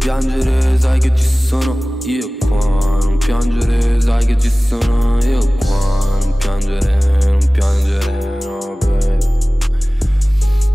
piangere, sai che ci sono io qua. Non piangere, sai che ci sono io qua. Non piangere, non piangere, no, baby.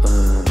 Eh,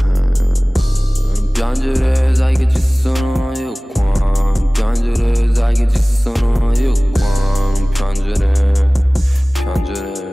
non piangere, sai che ci sono io qua. Non piangere, sai che ci sono io qua. Non piangere, piangere.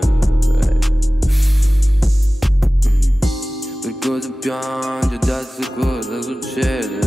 eh. Per cosa piangi adesso cosa succede?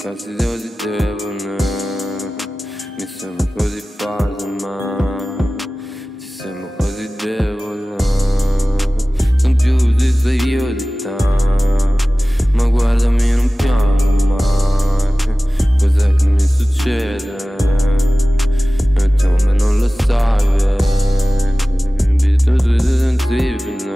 Perché se così debole Mi sembra così falso ma Ti sembra così debole. Non più esisto io di te Ma guardami non piango mai. Cos'è che mi succede?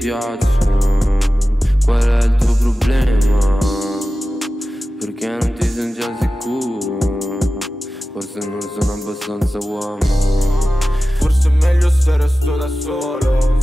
Non ti piaccio Qual è il tuo problema? Perché non ti senti al sicuro? Forse non sono abbastanza uomo Forse è meglio se resto da solo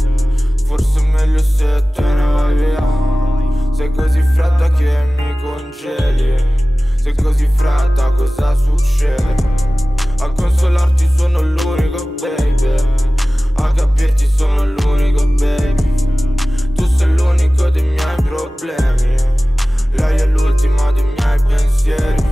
Forse è meglio se te ne vai via Sei così fredda che mi congeli Sei così fredda cosa succede? A consolarti l'ultima dei miei pensieri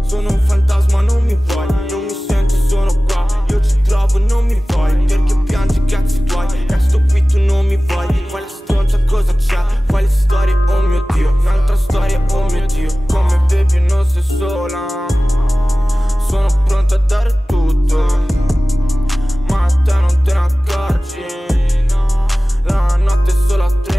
Sono un fantasma non mi vuoi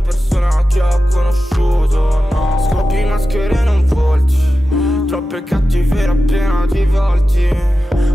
la persona che ho conosciuto No. Scopri maschere non volti Troppe cattiverie appena ti volti.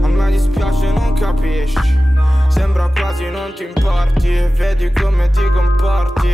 A me dispiace non capisci Sembra quasi non ti importi Vedi come ti comporti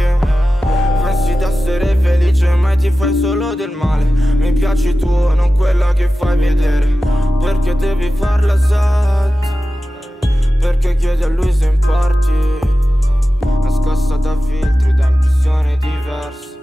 Pensi d'essere felice ma ti fai solo del male. Mi piaci tu, non quella che fai vedere Perché devi farla set perso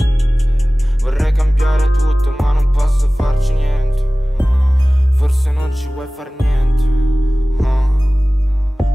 Vorrei cambiare tutto ma non posso farci niente. Forse non ci vuoi far niente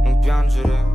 non piangere.